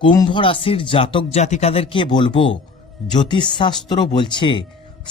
কুম্ভ রাশির জাতক জাতিকাদেরকে বলব, জ্যোতিষশাস্ত্র বলছে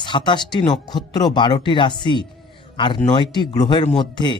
সাতাশটি নক্ষত্র, বারোটি রাশি আর নয়টি গ্রহের মধ্যে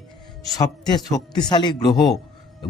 সবচেয়ে শক্তিশালী গ্রহ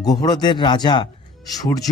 গ্রহদের রাজা, সূর্য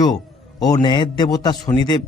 ও ন্যায়ের দেবতা শনিদেব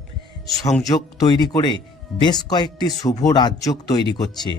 সংযোগ তৈরি করে বেশ কয়েকটি শুভ রাজযোগ তৈরি করছে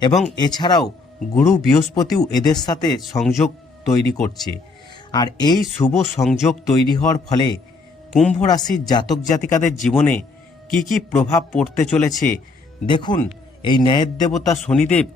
এবং এছাড়াও গুরু বৃহস্পতিও এদের সাথে সংযোগ তৈরি করছে। আর এই শুভ সংযোগ তৈরি হওয়ার ফলে কুম্ভ রাশির জাতক জাতিকাদের জীবনে কি কি প্রভাব পড়তে চলেছে, দেখুন এই ন্যায়ের দেবতা শনিদেব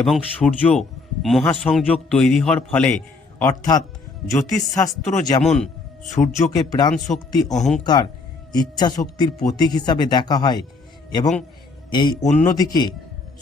এবং সূর্য মহাসংযোগ তৈরি হওয়ার ফলে, অর্থাৎ জ্যোতিষশাস্ত্র যেমন সূর্যকে প্রাণ শক্তি অহংকার ইচ্ছা শক্তির প্রতীক হিসাবে দেখা হয় এবং এই অন্যদিকে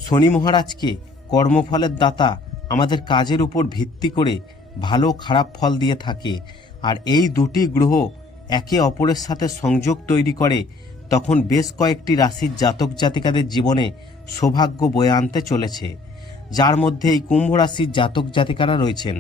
শনি মহারাজকে কর্মফলের দাতা আমাদের কাজের উপর ভিত্তি করে ভালো খারাপ ফল দিয়ে থাকে। আর এই দুটি গ্রহ একে অপরের সাথে সংযোগ তৈরি করে, তখন বেশ কয়েকটি রাশির জাতক জাতিকাদের জীবনে সৌভাগ্য বয়ে আনতে চলেছে, যার মধ্যে এই কুম্ভ রাশির জাতক জাতিকারা রয়েছেন।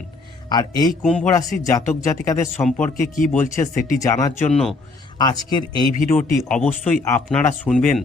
আর এই কুম্ভ রাশির জাতক জাতিকাদের সম্পর্কে কি বলছে সেটি জানার জন্য আজকের এই ভিডিওটি অবশ্যই আপনারা শুনবেন।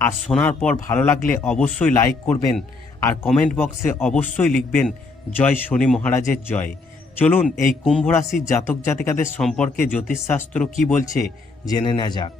আর শোনার পর ভালো লাগলে অবশ্যই লাইক করবেন, আর কমেন্ট বক্সে অবশ্যই লিখবেন, জয় শনি মহারাজের জয়। চলুন এই কুম্ভ রাশির জাতক জাতিকাদের সম্পর্কে জ্যোতিষশাস্ত্র কি বলছে জেনে নেওয়া যাক।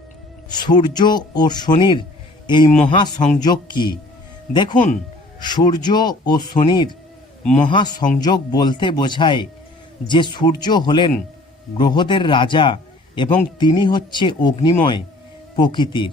সূর্য ও শনির এই মহাসংযোগ কি? দেখুন, সূর্য ও শনির মহাসংযোগ বলতে বোঝায় যে সূর্য হলেন গ্রহদের রাজা এবং তিনি হচ্ছে অগ্নিময় প্রকৃতির,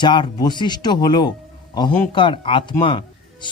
যার বৈশিষ্ট্য হল অহংকার আত্মা,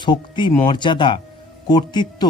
শক্তি, মর্যাদা, কর্তৃত্ব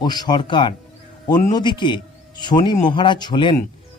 ও সরকার। অন্যদিকে শনি মহারাজ হলেন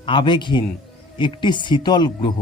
আবেগহীন, একটি শীতল গ্রহ।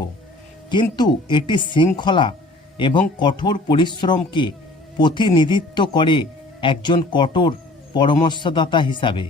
কিন্তু এটি শৃঙ্খলা এবং কঠোর পরিশ্রমকে প্রতিনিধিত্ব করে একজন কঠোর পরামর্শদাতা হিসাবে,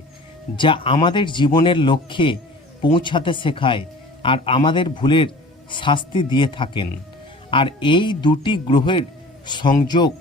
যা আমাদের জীবনের লক্ষ্যে পৌঁছাতে শেখায় আর আমাদের ভুলের শাস্তি দিয়ে থাকেন। আর এই দুটি গ্রহের সংযোগ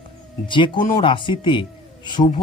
যে কোনো রাশিতে শুভ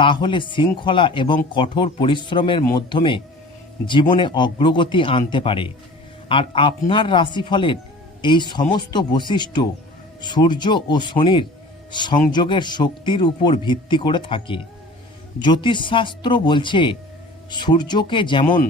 তাহলে শৃঙ্খলা এবং কঠোর পরিশ্রমের মাধ্যমে জীবনে অগ্রগতি আনতে পারে। আর আপনার রাশিফলের এই সমস্ত বৈশিষ্ট্য সূর্য ও শনির সংযোগের শক্তির উপর ভিত্তি করে থাকে। জ্যোতিষশাস্ত্র বলছে, সূর্যকে যেমন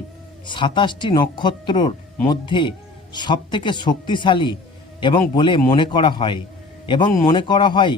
সাতাশটি নক্ষত্রর মধ্যে সবথেকে শক্তিশালী এবং বলে মনে করা হয়, এবং মনে করা হয়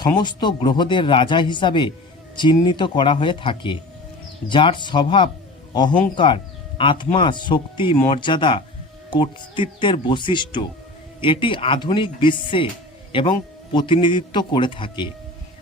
সমস্ত গ্রহদের রাজা হিসাবে চিহ্নিত করা হয়ে থাকে, যার স্বভাব অহংকার, আত্মা, শক্তি, মর্যাদা, কর্তৃত্বের বৈশিষ্ট্য। এটি আধুনিক বিশ্বে এবং প্রতিনিধিত্ব করে থাকে।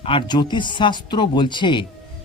আর জ্যোতিষশাস্ত্র বলছে,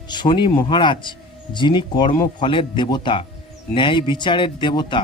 শনি মহারাজ, যিনি কর্মফলের দেবতা, ন্যায় বিচারের দেবতা,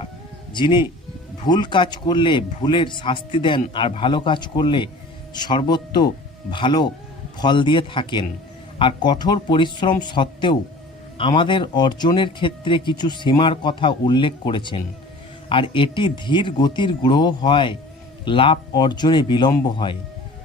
যিনি ভুল কাজ করলে ভুলের শাস্তি দেন আর ভালো কাজ করলে সর্বত্র ভালো ফল দিয়ে থাকেন। আর কঠোর পরিশ্রম সত্ত্বেও আমাদের অর্জনের ক্ষেত্রে কিছু সীমার কথা উল্লেখ করেছেন। আর এটি ধীর গতির গ্রহ হয়, লাভ অর্জনে বিলম্ব হয়।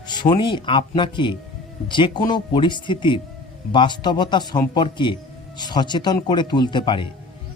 শনি আপনাকে যে কোনো পরিস্থিতির বাস্তবতা সম্পর্কে সচেতন করে তুলতে পারে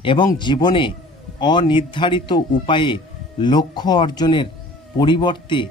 এবং জীবনে অনির্ধারিত উপায়ে লক্ষ্য অর্জনের পরিবর্তে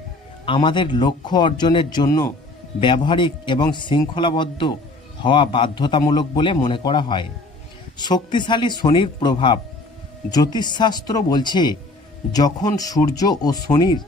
আমাদের লক্ষ্য অর্জনের জন্য ব্যবহারিক এবং শৃঙ্খলাবদ্ধ হওয়া বাধ্যতামূলক বলে মনে করা হয়। শক্তিশালী শনির প্রভাব জ্যোতিষশাস্ত্র বলছে, যখন সূর্য ও শনির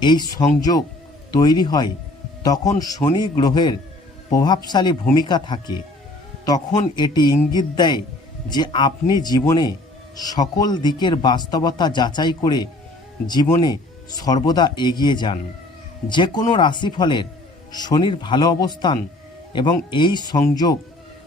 এই সংযোগ তৈরি হয়, তখন শনি গ্রহের প্রভাবশালী ভূমিকা থাকে। তখন এটি ইঙ্গিত দেয় যে আপনি জীবনে সকল দিকের বাস্তবতা যাচাই করে জীবনে সর্বদা এগিয়ে যান। যে কোনো রাশিফলের শনির ভালো অবস্থান এবং এই সংযোগ,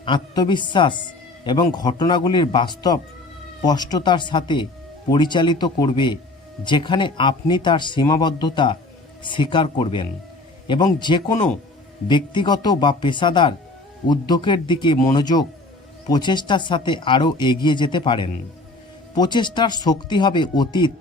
আত্মবিশ্বাস এবং ঘটনাগুলির বাস্তব স্পষ্টতার সাথে পরিচালিত করবে, যেখানে আপনি তার সীমাবদ্ধতা স্বীকার করবেন এবং যে কোনো ব্যক্তিগত বা পেশাদার উদ্যোগের দিকে মনোযোগ প্রচেষ্টার সাথে আরও এগিয়ে যেতে পারেন। প্রচেষ্টার শক্তি হবে অতীত,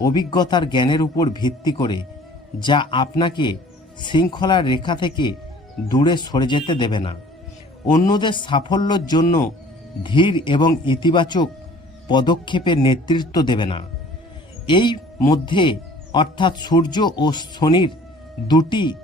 অভিজ্ঞতার জ্ঞানের উপর ভিত্তি করে, যা আপনাকে শৃঙ্খলার রেখা থেকে দূরে সরে যেতে দেবে না। অন্যদের সাফল্যর জন্য ধীর এবং ইতিবাচক পদক্ষেপের নেতৃত্ব দেবে না। এই মধ্যে অর্থাৎ সূর্য ও শনির দুটি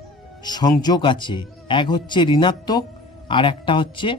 সংযোগ আছে। এক হচ্ছে ঋণাত্মক আর একটা হচ্ছে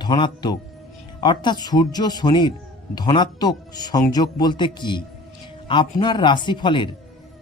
ধনাত্মক। অর্থাৎ সূর্য শনির ধনাত্মক সংযোগ বলতে কি? আপনার রাশিফলের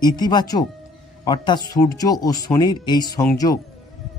ইতিবাচক অর্থাৎ সূর্য ও শনির এই সংযোগ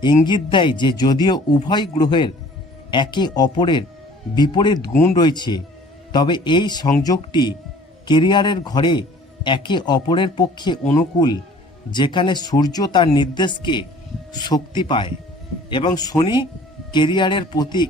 ইঙ্গিত দেয় যে যদিও উভয় গ্রহের একে অপরের বিপরীত গুণ রয়েছে, তবে এই সংযোগটি কেরিয়ারের ঘরে একে অপরের পক্ষে অনুকূল, যেখানে সূর্য তার নির্দেশকে শক্তি পায় এবং শনি কেরিয়ারের প্রতীক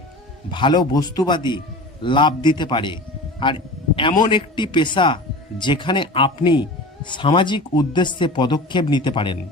ভালো বস্তুবাদী লাভ দিতে পারে। আর এমন একটি পেশা যেখানে আপনি সামাজিক উদ্দেশ্যে পদক্ষেপ নিতে পারেন।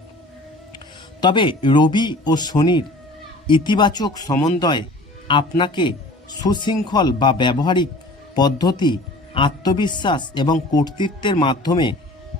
তবে রবি ও শনির ইতিবাচক সমন্বয় আপনাকে সুশৃঙ্খল বা ব্যবহারিক পদ্ধতি, আত্মবিশ্বাস এবং কর্তৃত্বের মাধ্যমে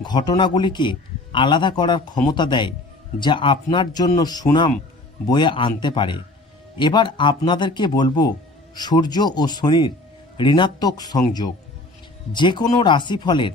ঘটনাগুলিকে আলাদা করার ক্ষমতা দেয়, যা আপনার জন্য সুনাম বয়ে আনতে পারে। এবার আপনাদেরকে বলব সূর্য ও শনির ঋণাত্মক সংযোগ। যে কোনো রাশিফলের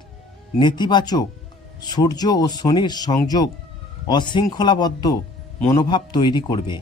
নেতিবাচক সূর্য ও শনির সংযোগ অশৃঙ্খলাবদ্ধ মনোভাব তৈরি করবে,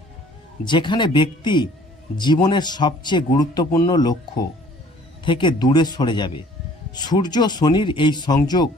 যেখানে ব্যক্তি জীবনের সবচেয়ে গুরুত্বপূর্ণ লক্ষ্য থেকে দূরে সরে যাবে। সূর্য শনির এই সংযোগ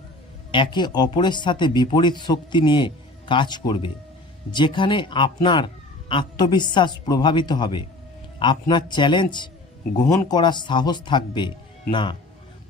একে অপরের সাথে বিপরীত শক্তি নিয়ে কাজ করবে, যেখানে আপনার আত্মবিশ্বাস প্রভাবিত হবে। আপনার চ্যালেঞ্জ গ্রহণ করার সাহস থাকবে না।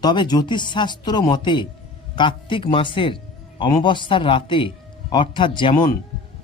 তবে জ্যোতিষশাস্ত্র মতে, কার্তিক মাসের অমাবস্যার রাতে অর্থাৎ যেমন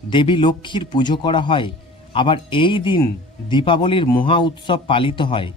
দেবী লক্ষ্মীর পুজো করা হয়, আবার এই দিন দীপাবলির মহা উৎসব পালিত হয়।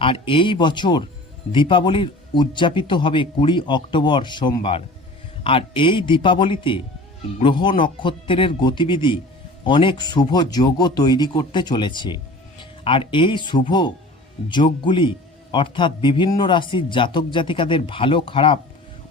আর এই বছর দীপাবলির উদযাপিত হবে কুড়ি অক্টোবর সোমবার। আর এই দীপাবলিতে গ্রহ নক্ষত্রের গতিবিধি অনেক শুভ যোগও তৈরি করতে চলেছে। আর এই শুভ যোগগুলি অর্থাৎ বিভিন্ন রাশির জাতক জাতিকাদের ভালো খারাপ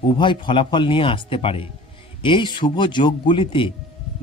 উভয় ফলাফল নিয়ে আসতে পারে। এই শুভ যোগগুলিতে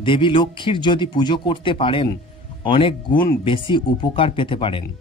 দেবী লক্ষ্মীর যদি পুজো করতে পারেন, অনেক গুণ বেশি উপকার পেতে পারেন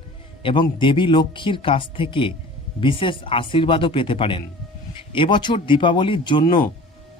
এবং দেবী লক্ষ্মীর কাছ থেকে বিশেষ আশীর্বাদও পেতে পারেন। এবছর দীপাবলির জন্য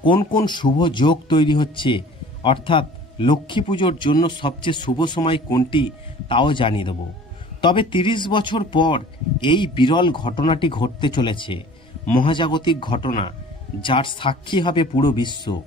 কোন কোন শুভ যোগ তৈরি হচ্ছে, অর্থাৎ লক্ষ্মী পুজোর জন্য সবচেয়ে শুভ সময় কোনটি তাও জানিয়ে দেব। তবে তিরিশ বছর পর এই বিরল ঘটনাটি ঘটতে চলেছে, মহাজাগতিক ঘটনা। যার সাক্ষী হবে পুরো বিশ্ব।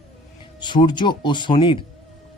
সূর্য ও শনির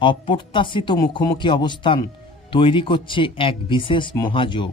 অপ্রত্যাশিত মুখোমুখি অবস্থান তৈরি করছে এক বিশেষ মহাযোগ,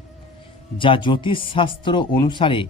যা জ্যোতিষশাস্ত্র অনুসারে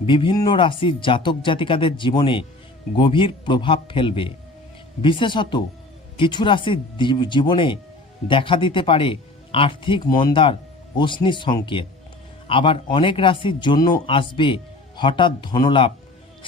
বিভিন্ন রাশির জাতক জাতিকাদের জীবনে গভীর প্রভাব ফেলবে। বিশেষত কিছু রাশির জীবনে দেখা দিতে পারে আর্থিক মন্দার অশ্নি সংকেত। আবার অনেক রাশির জন্য আসবে হঠাৎ ধনলাভ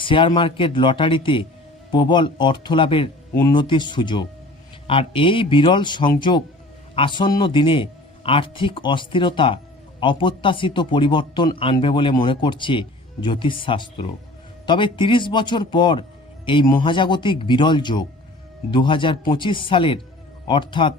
শেয়ার মার্কেট লটারিতে প্রবল অর্থলাভের উন্নতির সুযোগ। আর এই বিরল সংযোগ আসন্ন দিনে আর্থিক অস্থিরতা, অপ্রত্যাশিত পরিবর্তন আনবে বলে মনে করছে জ্যোতিষশাস্ত্র। তবে তিরিশ বছর পর এই মহাজাগতিক বিরল যোগ দু হাজার পঁচিশ সালের, অর্থাৎ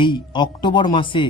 এই অক্টোবর মাসে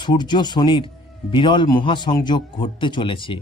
সূর্য শনির বিরল মহাসংযোগ ঘটতে চলেছে।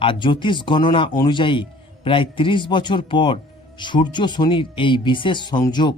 আর জ্যোতিষ গণনা অনুযায়ী প্রায় ৩০ বছর পর সূর্য শনির এই বিশেষ সংযোগ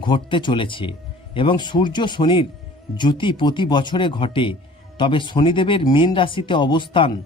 ঘটতে চলেছে এবং সূর্য শনির জ্যোতি প্রতি বছরে ঘটে। তবে শনিদেবের মীন রাশিতে অবস্থান,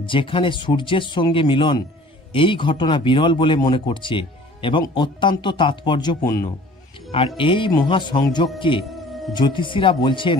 যেখানে সূর্যের সঙ্গে মিলন, এই ঘটনা বিরল বলে মনে করছে এবং অত্যন্ত তাৎপর্যপূর্ণ। আর এই মহাসংযোগকে জ্যোতিষীরা বলছেন,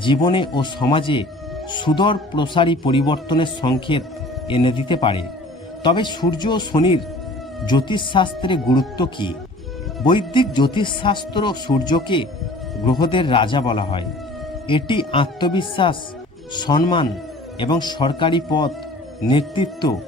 জীবনে ও সমাজে সুদর প্রসারী পরিবর্তনের সংকেত এনে দিতে পারে। তবে সূর্য ও শনির জ্যোতিষশাস্ত্রে গুরুত্ব কী? বৈদিক জ্যোতিষশাস্ত্র সূর্যকে গ্রহদের রাজা বলা হয়। এটি আত্মবিশ্বাস, সম্মান এবং সরকারি পদ নেতৃত্ব,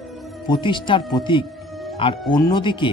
প্রতিষ্ঠার প্রতীক আর অন্যদিকে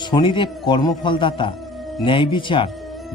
শনিদেব কর্মফলদাতা ন্যায় বিচার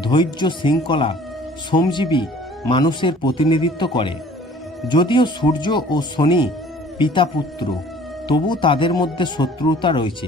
ধৈর্য শৃঙ্খলা, শ্রমজীবী মানুষের প্রতিনিধিত্ব করে। যদিও সূর্য ও শনি পিতা পুত্র তবু তাদের মধ্যে শত্রুতা রয়েছে।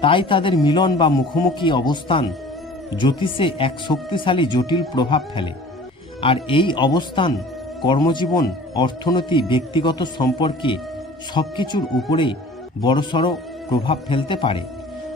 তাই তাদের মিলন বা মুখোমুখি অবস্থান জ্যোতিষে এক শক্তিশালী জটিল প্রভাব ফেলে। আর এই অবস্থান, কর্মজীবন, অর্থনীতি, ব্যক্তিগত সম্পর্কে সব কিছুর উপরে বড়সড় প্রভাব ফেলতে পারে।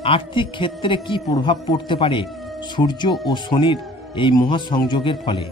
আর্থিক ক্ষেত্রে কি প্রভাব পড়তে পারে সূর্য ও শনির এই মহাসংযোগের ফলে?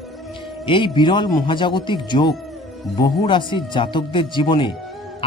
এই বিরল মহাজাগতিক যোগ বহু রাশির জাতকদের জীবনে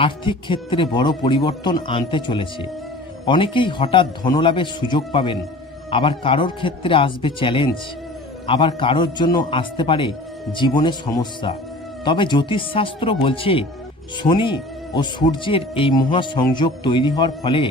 আর্থিক ক্ষেত্রে বড় পরিবর্তন আনতে চলেছে। অনেকেই হঠাৎ ধনলাভের সুযোগ পাবেন, আবার কারোর ক্ষেত্রে আসবে চ্যালেঞ্জ, আবার কারোর জন্য আসতে পারে জীবনে সমস্যা। তবে জ্যোতিষশাস্ত্র বলছে, শনি ও সূর্যের এই মহা সংযোগ তৈরি হওয়ার ফলে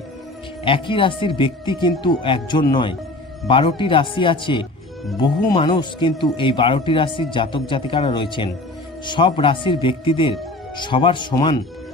একই রাশির ব্যক্তি কিন্তু একজন নয়, বারোটি রাশি আছে। বহু মানুষ কিন্তু এই বারোটি রাশির জাতক জাতিকারা রয়েছেন। সব রাশির ব্যক্তিদের সবার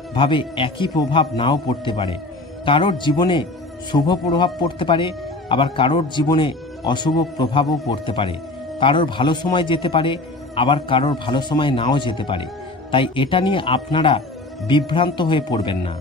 সমানভাবে একই প্রভাব নাও পড়তে পারে। কারোর জীবনে শুভ প্রভাব পড়তে পারে, আবার কারোর জীবনে অশুভ প্রভাবও পড়তে পারে। কারোর ভালো সময় যেতে পারে, আবার কারোর ভালো সময় নাও যেতে পারে। তাই এটা নিয়ে আপনারা বিভ্রান্ত হয়ে পড়বেন না।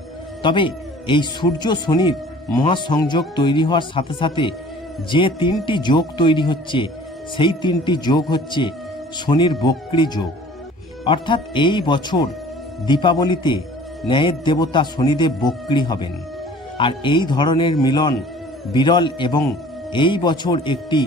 তবে এই সূর্য শনির মহাসংযোগ তৈরি হওয়ার সাথে সাথে যে তিনটি যোগ তৈরি হচ্ছে, সেই তিনটি যোগ হচ্ছে শনির বক্রী যোগ। অর্থাৎ এই বছর দীপাবলিতে ন্যায়ের দেবতা শনিদেব বক্রী হবেন। আর এই ধরনের মিলন বিরল এবং এই বছর একটি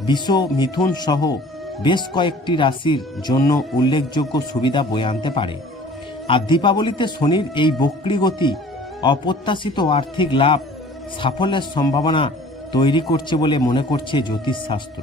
বিষ মিথুন সহ বেশ কয়েকটি রাশির জন্য উল্লেখযোগ্য সুবিধা বয়ে আনতে পারে। আর দীপাবলিতে শনির এই বক্রী গতি অপ্রত্যাশিত আর্থিক লাভ সাফল্যের সম্ভাবনা তৈরি করছে বলে মনে করছে জ্যোতিষশাস্ত্র।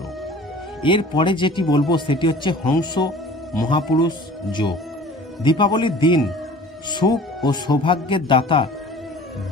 এরপরে যেটি বলব সেটি হচ্ছে হংস মহাপুরুষ যোগ। দীপাবলির দিন সুখ ও সৌভাগ্যের দাতা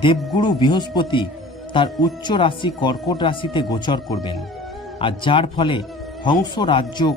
দেবগুরু বৃহস্পতি তার উচ্চ রাশি কর্কট রাশিতে গোচর করবেন, আর যার ফলে হংস রাজ্য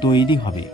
তৈরি হবে।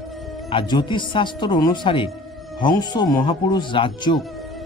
আর জ্যোতিষশাস্ত্র অনুসারে হংস মহাপুরুষ রাজ্য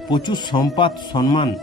প্রচুর সম্পদ, সম্মান,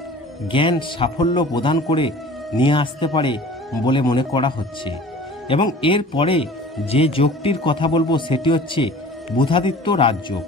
জ্ঞান, সাফল্য প্রদান করে নিয়ে আসতে পারে বলে মনে করা হচ্ছে। এবং এর পরে যে যোগটির কথা বলব সেটি হচ্ছে বুধাদিত্য রাজ্য।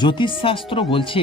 জ্যোতিষশাস্ত্র বলছে,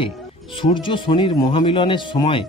সূর্য শনির মহামিলনের সময়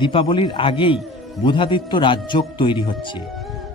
দীপাবলির আগেই বুধাদিত্য রাজযোগ তৈরি হচ্ছে।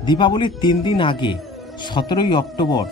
দীপাবলির তিন দিন আগে, সতেরোই অক্টোবর,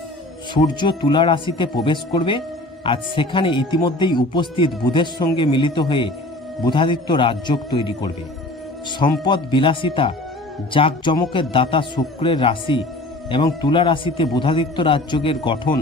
সূর্য তুলা রাশিতে প্রবেশ করবে আজ সেখানে ইতিমধ্যেই উপস্থিত বুধের সঙ্গে মিলিত হয়ে বুধাদিত্য রাজযোগ তৈরি করবে। সম্পদ বিলাসিতা, জাকজমকের দাতা শুক্রের রাশি এবং তুলা রাশিতে বুধাদিত্য রাজযোগের গঠন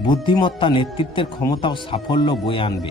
বুদ্ধিমত্তা নেতৃত্বের ক্ষমতা ও সাফল্য বয়ে আনবে।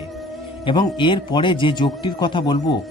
এবং এর পরে যে যোগটির কথা বলব,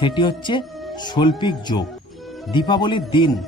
সেটি হচ্ছে শৈল্পিক যোগ। দীপাবলির দিন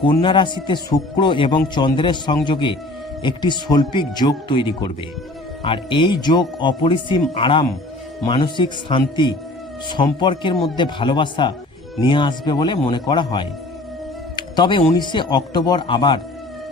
কন্যা রাশিতে শুক্র এবং চন্দ্রের সংযোগে একটি শৈল্পিক যোগ তৈরি করবে। আর এই যোগ অপরিসীম আরাম, মানসিক শান্তি, সম্পর্কের মধ্যে ভালোবাসা নিয়ে আসবে বলে মনে করা হয়। তবে উনিশে অক্টোবর আবার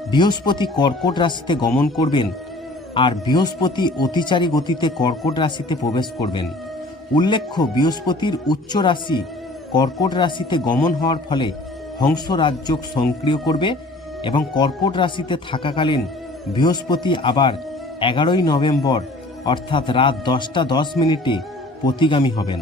বৃহস্পতি কর্কট রাশিতে গমন করবেন আর বৃহস্পতি অতিচারী গতিতে কর্কট রাশিতে প্রবেশ করবেন। উল্লেখ্য, বৃহস্পতির উচ্চ রাশি কর্কট রাশিতে গমন হওয়ার ফলে হংস রাজযোগ সক্রিয় করবে এবং কর্কট রাশিতে থাকাকালীন বৃহস্পতি আবার এগারোই নভেম্বর, অর্থাৎ রাত দশটা দশ মিনিটে প্রতিগামী হবেন।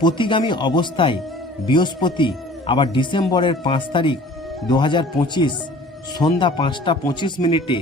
প্রতিগামী অবস্থায় বৃহস্পতি আবার ডিসেম্বরের পাঁচ তারিখ, দু হাজার পঁচিশ সন্ধ্যা পাঁচটা পঁচিশ মিনিটে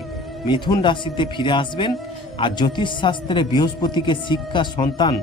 মিথুন রাশিতে ফিরে আসবেন আর জ্যোতিষশাস্ত্রে বৃহস্পতিকে শিক্ষা, সন্তান,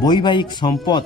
বৈবাহিক সম্পদ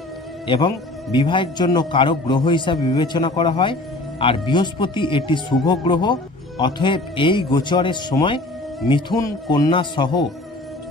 এবং বিবাহের জন্য কারক গ্রহ হিসাবে বিবেচনা করা হয়। আর বৃহস্পতি এটি শুভ গ্রহ, অতএব এই গোচরের সময় মিথুন কন্যা সহ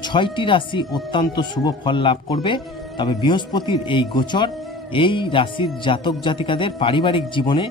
ছয়টি রাশি অত্যন্ত শুভ ফল লাভ করবে। তবে বৃহস্পতির এই গোচর এই রাশির জাতক জাতিকাদের পারিবারিক জীবনে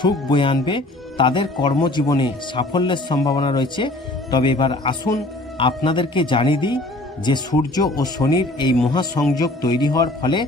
সুখ বয়ে আনবে। তাদের কর্মজীবনে সাফল্যের সম্ভাবনা রয়েছে। তবে এবার আসুন আপনাদেরকে জানিয়ে দিই যে সূর্য ও শনির এই মহাসংযোগ তৈরি হওয়ার ফলে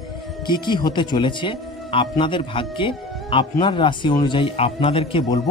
কি কি হতে চলেছে, আপনাদের ভাগ্যে, আপনার রাশি অনুযায়ী আপনাদেরকে বলব।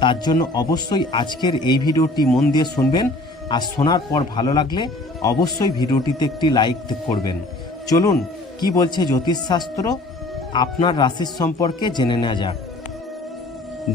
তার জন্য অবশ্যই আজকের এই ভিডিওটি মন দিয়ে শুনবেন। আর শোনার পর ভালো লাগলে অবশ্যই ভিডিওটিতে একটি লাইক করবেন। চলুন, কি বলছে জ্যোতিষশাস্ত্র? আপনার রাশির সম্পর্কে জেনে নেওয়া যাক।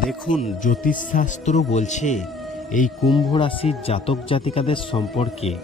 দেখুন, জ্যোতিষশাস্ত্র বলছে এই কুম্ভ রাশির জাতক জাতিকাদের সম্পর্কে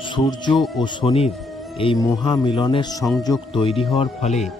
সূর্য ও শনির এই মহামিলনের সংযোগ তৈরি হওয়ার ফলে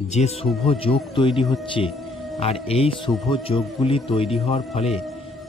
যে শুভ যোগ তৈরি হচ্ছে আর এই শুভ যোগগুলি তৈরি হওয়ার ফলে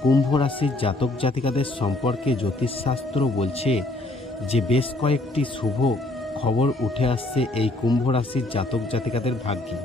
কুম্ভ রাশির জাতক জাতিকাদের সম্পর্কে জ্যোতিষশাস্ত্র বলছে যে বেশ কয়েকটি শুভ খবর উঠে আসছে এই কুম্ভ রাশির জাতক জাতিকাদের ভাগ্যে।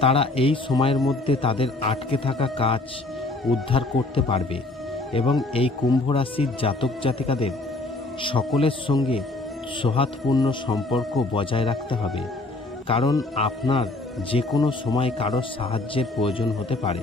তারা এই সময়ের মধ্যে তাদের আটকে থাকা কাজ উদ্ধার করতে পারবে। এবং এই কুম্ভ রাশির জাতক জাতিকাদের সকলের সঙ্গে সৌহার্দপূর্ণ সম্পর্ক বজায় রাখতে হবে, কারণ আপনার যে কোনো সময় কারোর সাহায্যের প্রয়োজন হতে পারে।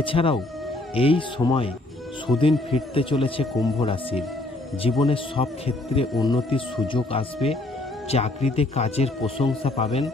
এছাড়াও, এই সময় সুদিন ফিরতে চলেছে কুম্ভ রাশির জীবনের সব ক্ষেত্রে উন্নতির সুযোগ আসবে, চাকরিতে কাজের প্রশংসা পাবেন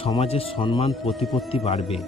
সমাজের সম্মান, প্রতিপত্তি বাড়বে,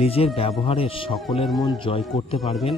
নিজের ব্যবহারের সকলের মন জয় করতে পারবেন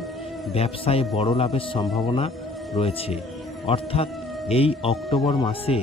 ব্যবসায় বড় লাভের সম্ভাবনা রয়েছে। অর্থাৎ এই অক্টোবর মাসে,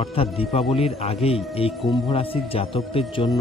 অর্থাৎ দীপাবলির আগেই এই কুম্ভ রাশির জাতকদের জন্য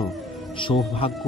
সৌভাগ্য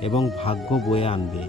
এবং ভাগ্য বয়ে আনবে।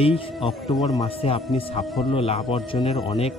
এই অক্টোবর মাসে আপনি সাফল্য লাভ অর্জনের অনেক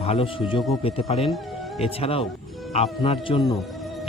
ভালো সুযোগও পেতে পারেন। এছাড়াও আপনার জন্য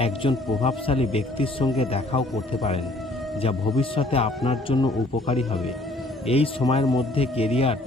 একজন প্রভাবশালী ব্যক্তির সঙ্গে দেখাও করতে পারেন, যা ভবিষ্যতে আপনার জন্য উপকারী হবে। এই সময়ের মধ্যে কেরিয়ার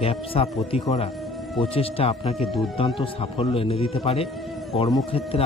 ব্যবসা প্রতি করা প্রচেষ্টা আপনাকে দুর্দান্ত সাফল্য এনে দিতে পারে। কর্মক্ষেত্রে